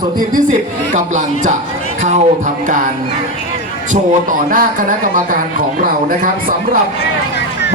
ส่วนทีมที่ 10กำลังจะเข้าทำการโชว์ต่อหน้าคณะกรรมการของเรานะครับสำหรับ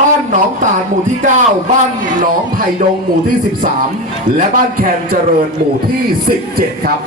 บ้านหนองตาดหมู่ที่ 9 บ้านหนองไผ่ดงหมู่ที่ 13 และบ้านแคนเจริญหมู่ที่ 17 ครับ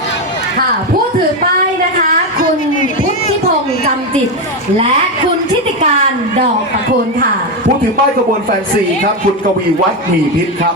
ค่ะผู้ถือป้ายนะคะ คุณพุทธิพงษ์จำจิต และคุณทิติการดอกประโคนค่ะ ผู้ถือป้ายขบวนแฟนซีครับ คุณกวีวัฒน์มีพิษครับ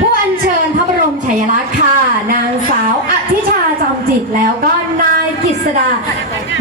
ผู้อัญเชิญพระบรมฉายาลักษณ์ค่ะ นางสาวอธิชาจอมจิตแล้วก็นายกฤษดา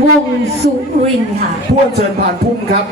วงศ์สุรินทร์ค่ะ ผู้อัญเชิญผ่านพุ่มครับ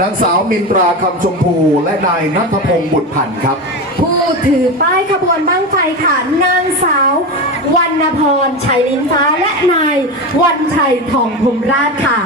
นางสาวมินตราคำชมพูและนายนัทพงศ์บุตรพันธ์ครับ ผู้ถือป้ายขบวนบ้างไฟค่ะ นางสาว วรรณพรชัยลิ้นฟ้าและนายวันชัยทองพรหมราชค่ะ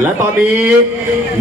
และตอนนี้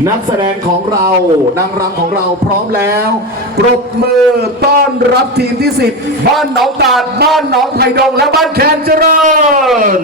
นักแสดงของเรานางรำของเราพร้อมแล้ว ปรบมือต้อนรับทีมที่ 10 บ้านหนองตาด บ้านหนองไผ่ดงและบ้านแคนเจริญ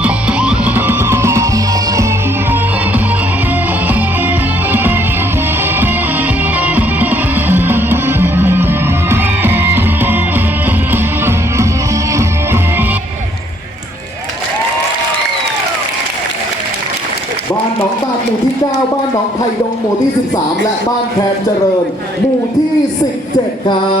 นหนองไผ่ดงหมู่ที่ 13 และบ้านแคนเจริญ หมู่ที่ 17 ครั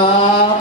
บ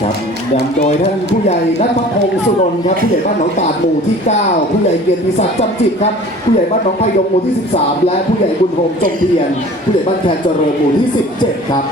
ครับนำโดยท่านผู้ใหญ่นัทพงศ์สุนนท์ครับผู้ใหญ่บ้านหนองตาดหมู่ที่ 9 ผู้ใหญ่เกียรติศักดิ์จำจิตครับผู้ใหญ่บ้านหนองไผ่ดงหมู่ที่ 13 และผู้ใหญ่บุญโฮมจงเพียรผู้ใหญ่บ้านแคนเจริญหมู่ที่ 17 ครับ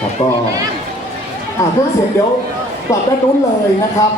ครับก็อ่าเครื่องเสียงเดี๋ยวกลับด้านนู้นเลยนะครับ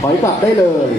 ถอยกลับได้เลย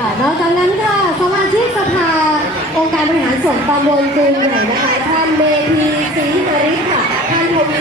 ค่ะนอกจากนั้นค่ะสมาชิกสภาองค์การบริหารส่วนตำบลกรุงใหญ่นะคะท่านเมธีศรีบริค่ะท่านทวี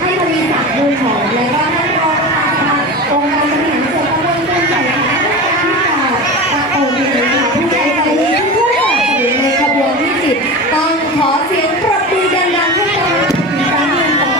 ท่านทวีศักดิ์บุญหอมและก็ท่านรองประธานองค์การบริหารส่วนตำบลกรุงใหญ่นะคะท่านค่ะตะโองค์ดีค่ะผู้ใจใจดีผู้สนับสนุนในขบวนที่สิบต้องขอเสียงปรบมือดังๆให้กับอีกครั้งหนึ่งค่ะ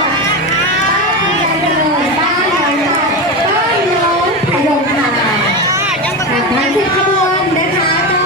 บ้านคุณยายเจริญบ้านหนองตาบ้านน้องพยงค่ะ ทางที่ขบวนนะคะก็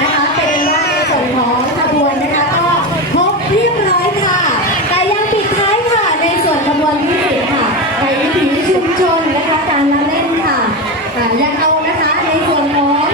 นะคะเป็นว่าในส่วนของขบวนนะคะก็ครบเรียบร้อยค่ะ แต่ยังปิดท้ายค่ะในส่วนขบวนที่สิบค่ะในวิถีชุมชนนะคะการละเล่นค่ะอ่ายังเอานะคะในส่วนของ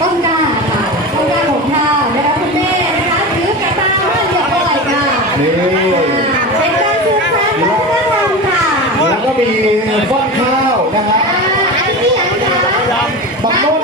ต้นกล้าค่ะต้นกล้าของข้าวนะคะคุณแม่นะคะถือกระตามาเรียบร้อยค่ะ นี่ อ่าเป็นการสืบสานวัฒนธรรมค่ะ แล้วก็ มีฟ้อนข้าวนะครับอ่าอันนี้อย่างค่ะบักนุ่น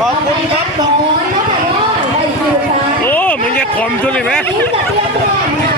ขอบคุณครับขอบคุณน้องไผ่รอดได้คิวค่ะโอ้มึงจะข่มชุดเลยไหมยิ้มกับเรียบร้อยค่ะ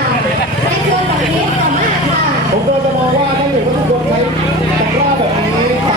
ได้คิวกับยิ้มกับมากค่ะผมก็จะมองว่าถ้าเกิดว่าทุกคนใช้ตะกร้าแบบนี้ไป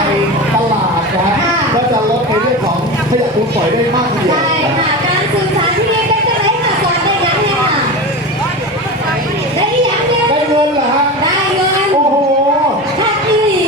ตลาดนะฮะก็จะลดในเรื่องของขยะมูลฝอยได้มากทีเดียวใช่ค่ะการสื่อสารที่นี่ได้จะได้ค่ะสอนได้ยังเนี่ยค่ะได้ยังเนี่ย ได้เงินเหรอฮะ ได้เงิน โอ้โห ทักอีหลี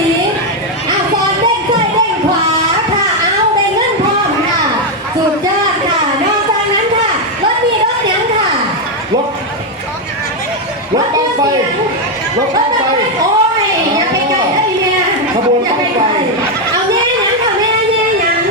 อะสอนเด้งซ้ายเด้งขวาค่ะเอาได้เงินพร้อมค่ะ สุดยอดค่ะ นอกจากนั้นค่ะรถมีรถยังค่ะ รถรถบังไฟรถบังไฟ โอ้ย อย่าไปไกลได้แม่ ขบวน อย่าไปไกลเอาแย่หยังค่ะแม่แย่หยัง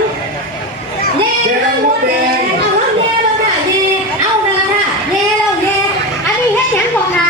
แย่ แย่ เอา มดแดง เอารถแย่แล้วค่ะแย่เอานั่นละค่ะแย่แล้วแย่อันนี้เฮ็ดหยังก่อนหา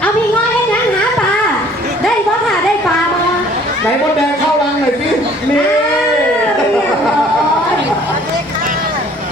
เอาพี่ง้อเฮ็ดหยังหาปลาได้บ่ค่ะได้ปลาบ่ ไหนมดแดงเข้ารังหน่อยสินี่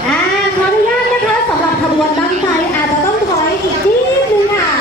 อ่าขออนุญาตนะคะสำหรับขบวนบังไฟอาจจะต้องถอยอีกนิดนึงค่ะ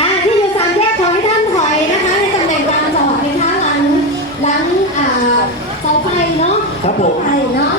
อ่าที่อยู่สามแยกขอให้ท่านถอยนะคะในตำแหน่งการจอดนะคะหลังหลังอ่าเสาไฟเนาะ ครับผม ไฟเนาะ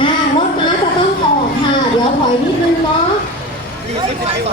อ่ารถม้าจะต้องออกค่ะ เดี๋ยวถอยนิดนึงเนาะ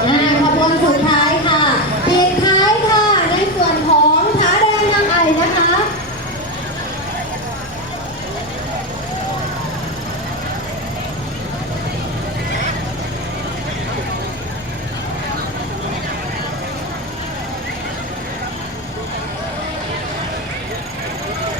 อ่าขบวนสุดท้ายค่ะปิดท้ายค่ะ ในส่วนของผาแดงนางไอนะคะ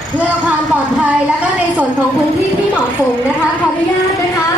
เพื่อความปลอดภัยแล้วก็ ส่วนของพื้นที่ที่เหมาะสมนะคะขออนุญาตนะคะ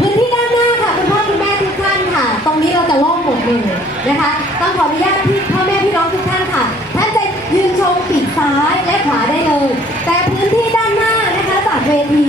พื้นที่ด้านหน้าค่ะคุณพ่อคุณแม่ทุกท่านค่ะ ตรงนี้เราจะโล่งหมดเลยนะคะต้องขออนุญาตพี่พ่อแม่พี่น้องทุกท่านค่ะท่านจะยืนชมปีกซ้ายและขวาได้เลย แต่พื้นที่ด้านหน้านะคะจากเวที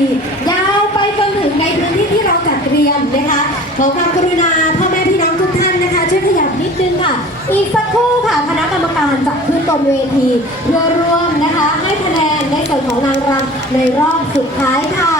ยาวไปจนถึงในพื้นที่ที่เราจัดเตรียมนะคะขอความกรุณา นบนเวที เพื่อร่วมนะคะให้คะแนนในส่วนของนางรำในรอบสุดท้ายค่ะ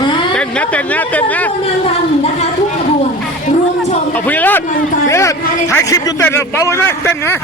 อ่าเต้นนะเต้นนะเต้นนะขบวนนางรำนะคะทุกขบวนรวมชมเอาพี่เลิศกำลังใจพี่เลิศนะคะในถ่ายคลิปอยู่เต้นอะเบาไว้นะเต้นนะ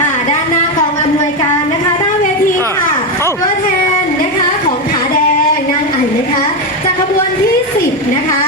ค่ะด้านหน้ากองอำนวยการนะคะด้านเวทีค่ะเอ้าตัวแทนนะคะของผาแดงนางไอ่นะคะจากขบวนที่ 10 นะคะ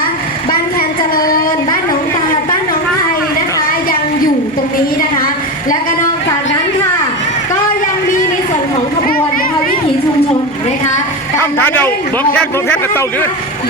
บ้านแคนเจริญ บ้านหนองตาดบ้านหนองไทยนะคะ ยังอยู่ตรงนี้นะคะ และก็นอกจากนั้นค่ะ ก็ยังมีในส่วนของขบวนนะคะวิถีชุมชนนะคะ เอ้ามาเดี๋ยวล่นบอกแค่บอกแค่กับเต่าดิ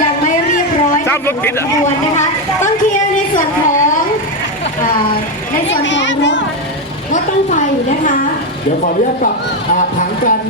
ยังไม่เรียบร้อยตามรถติดอะขบวนนะคะต้องเคลียร์ในส่วนของเอ่อในส่วนของรถรถต้องไฟนะคะ เดี๋ยวขออนุญาตปรับอ่าผังการ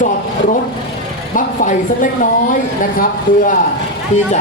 จอดรถบั้งไฟสักเล็กน้อยนะครับ เพื่อที่จะ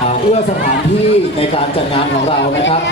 อ่าเอื้อสถานที่ในการจัดงานของเรานะครับ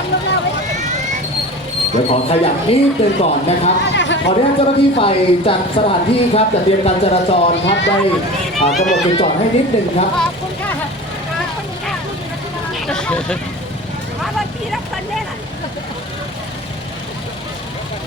เดี๋ยวขอขยับนิดนึงก่อนนะครับ ขออนุญาตเจ้าหน้าที่ไฟจัดสถานที่ครับจัดเตรียมการจราจรครับได้กำหนดจุดจอดให้นิดนึงครับขอบคุณค่ะขอบคุณค่ะว่าบางทีรับคนเนี่ย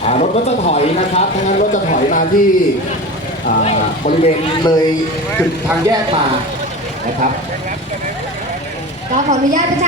อ่ารถก็จะถอยนะครับทั้างนั้นรถจะถอยมาที่บริเวณเลยจุดทางแยกมานะครับขออนุญาตประชา